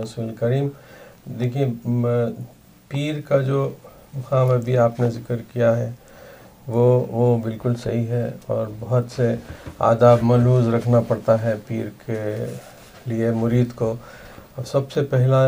रसूल करीम देखिए पीर का जो मुकाम अभी आपने ज़िक्र किया है वो वो बिल्कुल सही है और बहुत से आदाब मलूज़ रखना पड़ता है पीर के लिए मुरीद को। और सबसे पहला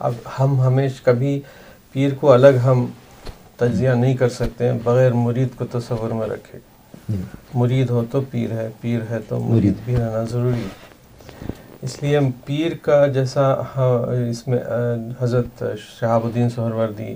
अब हम हमेशा कभी पीर को अलग हम तजिया नहीं कर सकते हैं बग़ैर मुरीद को तस्वर में रखे। मुरीद हो तो पीर है पीर है तो मुरीद। भी रहना ज़रूरी है। इसलिए हम पीर का जैसा हाँ इसमें हज़रत शहाबुद्दीन सहरवर्दी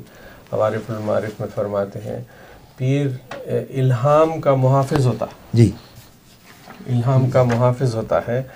वारिफ़ुलमारिफ में फरमाते हैं पीर इल्हाम का मुहाफ़ होता। जी। इल्हाम का मुहाफ़ होता है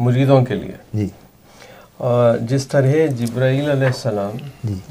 मुरीदों के लिए। जी। और जिस तरह जब्राईल सलाम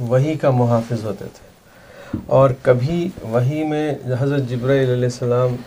वही का मुहाफ़ होते थे और कभी वही में हज़रत जब्राईल सलाम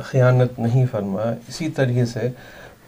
ख़यानत नहीं फरमाया इसी तरीके से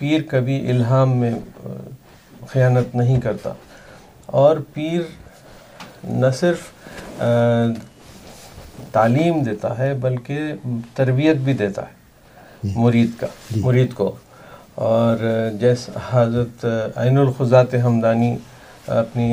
पीर कभी इल्हाम में ख़यानत नहीं करता। और पीर न सिर्फ़ तालीम देता है बल्कि तरबियत भी देता है मुरीद का मुरीद को। और जैसे हज़रत आइनुलखुज़ात हमदानी अपनी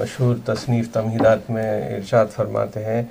मशहूर तसनीफ़ तमहीदात में इरशाद फरमाते हैं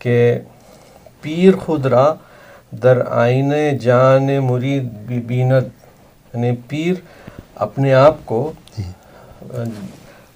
कि पीर खुदरा दर आइन जान मुरीद बीनत यानी पीर अपने आप को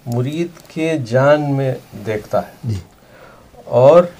मुरीद के जान में देखता है। और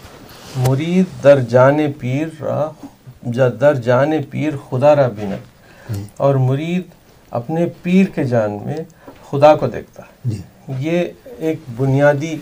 मुरीद दर जाने पीर रा दर जाने पीर खुदा रा बिनत और मुरीद अपने पीर के जान में खुदा को देखता है। ये एक बुनियादी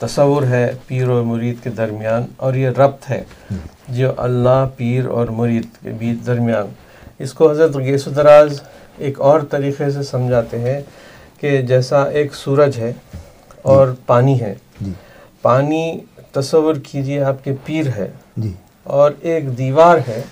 तस्वुर है पीर और मुरीद के दरमियान और ये रब्त है जो अल्लाह पीर और मुरीद के बीच दरमियान इसको हज़रत गैसुदराज एक और तरीक़े से समझाते हैं कि जैसा एक सूरज है और पानी है। पानी तस्वर कीजिए आपके पीर है। और एक दीवार है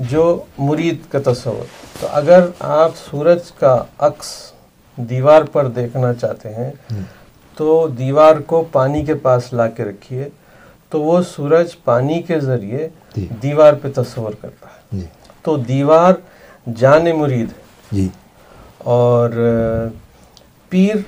जो। मुरीद का तस्वर तो अगर आप सूरज का अक्स दीवार पर देखना चाहते हैं तो दीवार को पानी के पास ला के रखिए तो वो सूरज पानी के ज़रिए दीवार पे तस्वर करता है। तो दीवार जान मुरीद जी। और पीर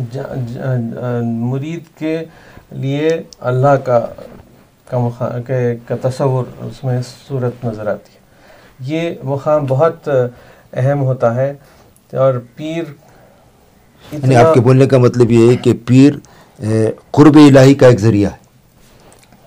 जा, जा, जा, मुरीद के लिए अल्लाह का का के का तस्वुर उसमें सूरत नज़र आती है। ये मुकाम बहुत अहम होता है और पीर यानी आपके बोलने का मतलब ये है कि पीर कुर्ब इलाही का एक ज़रिया है।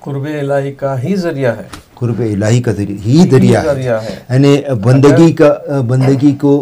कुर्ब इलाही का ही ज़रिया है। कुर्ब इलाही का ज़रिया ही ज़रिया है। यानी बंदगी का बंदगी को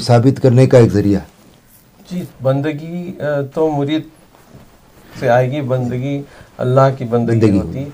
साबित करने का एक ज़रिया जी बंदगी तो मुरीद से आएगी बंदगी अल्लाह की बंदगी होती।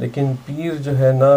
लेकिन पीर जो है ना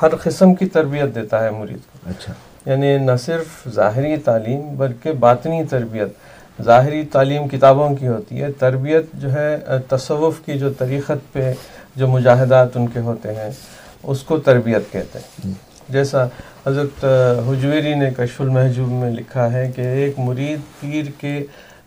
हर किस्म की तरबियत देता है मुरीद को। अच्छा। यानी न सिर्फ़ ज़ाहरी तालीम बल्कि बातनी तरबियत। ज़ाहरी तालीम किताबों की होती है। तरबियत जो है तसवुफ़ की जो तरीक़त पे जो मुजाहदात उनके होते हैं उसको तरबियत कहते हैं। जैसा हज़रत हजवेरी ने कशुल महजूब में लिखा है कि एक मुरीद पीर के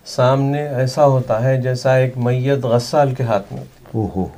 सामने ऐसा होता है जैसा एक मैयत गस्साल के हाथ में ओहो।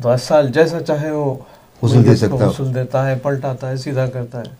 गस्साल जैसा चाहे वो दे सकता देता है पलटाता है सीधा करता है।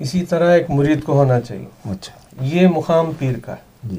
इसी तरह एक मुरीद को होना चाहिए। अच्छा। ये मुकाम पीर का है।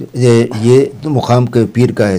ये तो मुकाम के पीर का है।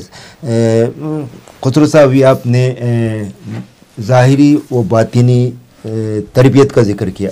खुसरो साहब, ये आपने ज़ाहरी व बातिनी तरबियत का ज़िक्र किया।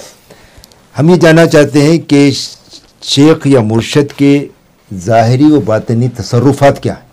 हम ये जानना चाहते हैं कि शेख या मुर्शद के ज़ाहरी व बातनी तसरुफ़ात क्या है?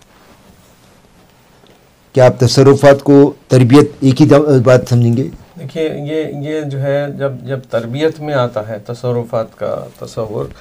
क्या आप तसरुफ़ात को तरबियत एक ही बात समझेंगे? देखिए, ये ये जो है, जब जब तरबियत में आता है तसरुफ़ात का तस्वुर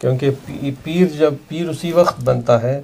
क्योंकि पीर जब पीर उसी वक्त बनता है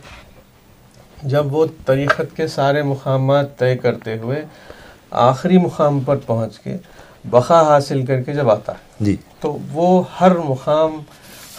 जब वो तरीक़त के सारे मुकाम तय करते हुए आखिरी मुकाम पर पहुँच के बखा हासिल करके जब आता है। जी। तो वो हर मुकाम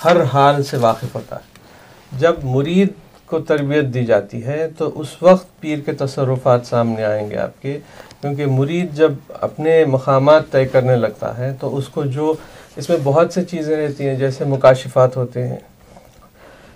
हर हाल से वाकिफ़ होता है। जब मुरीद को तरबियत दी जाती है तो उस वक्त पीर के तसरुफ़ात सामने आएँगे आपके। क्योंकि मुरीद जब अपने मकाम तय करने लगता है तो उसको जो इसमें बहुत सी चीज़ें रहती हैं जैसे मुकाशिफात होते हैं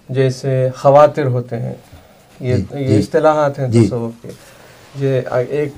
जैसे खवातिर होते हैं। ये ये असलाहत हैं तसवुफ़ के। ये एक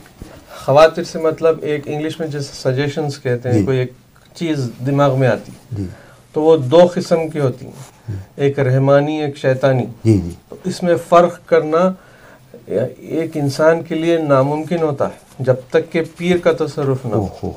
खवातिर से मतलब एक इंग्लिश में जैसे सजेशंस कहते हैं कोई एक चीज़ दिमाग में आती। तो वो दो किस्म की होती हैं। एक रहमानी एक शैतानी। जी जी। तो इसमें फ़र्क करना एक इंसान के लिए नामुमकिन होता है जब तक के पीर का तसरुफ ना हो।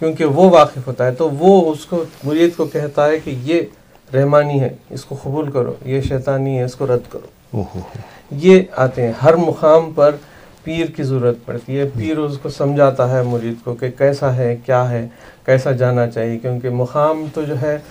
क्योंकि वो वाकिफ होता है तो वो उसको मुरीद को कहता है कि ये रहमानी है इसको कबूल करो ये शैतानी है इसको रद्द करो। ये आते हैं हर मुकाम पर पीर की ज़रूरत पड़ती है। पीर उसको समझाता है मुरीद को कि कैसा है क्या है कैसा जाना चाहिए क्योंकि मुकाम तो जो है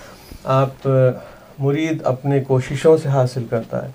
आप मुरीद अपने कोशिशों से हासिल करता है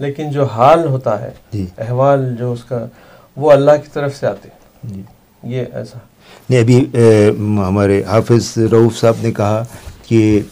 लेकिन जो हाल होता है अहवाल जो उसका वो अल्लाह की तरफ़ से आते हैं। जी। ये ऐसा। नहीं अभी म- हमारे हाफिज़ रऊफ़ साहब ने कहा कि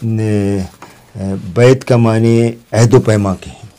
बैत का माने अहद पैमा के हैं।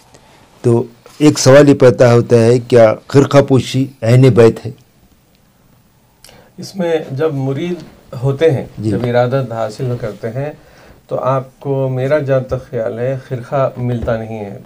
तो एक सवाल ये पैदा होता है क्या खिरखा पोशी अहन बैत है? इसमें जब मुरीद होते हैं जब इरादत हासिल करते हैं तो आपको मेरा जहाँ तक ख्याल है खिरखा मिलता नहीं है।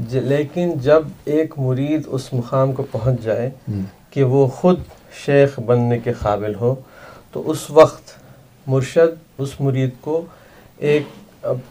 ज- लेकिन जब एक मुरीद उस मुकाम को पहुँच जाए कि वो खुद शेख बनने के काबिल हो तो उस वक्त मुर्शद उस मुरीद को एक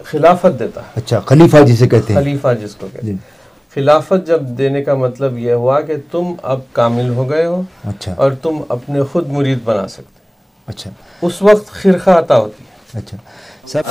खिलाफत देता है। अच्छा खलीफा जिसे कहते हैं। खलीफा जिसको कहते हैं। खिलाफत जब देने का मतलब यह हुआ कि तुम अब कामिल हो गए हो अच्छा। और तुम अपने खुद मुरीद बना सकते अच्छा। उस वक्त खिरखा आता होती है। अच्छा। सब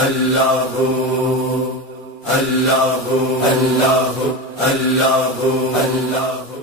Allah, Allah, Allah, Allah.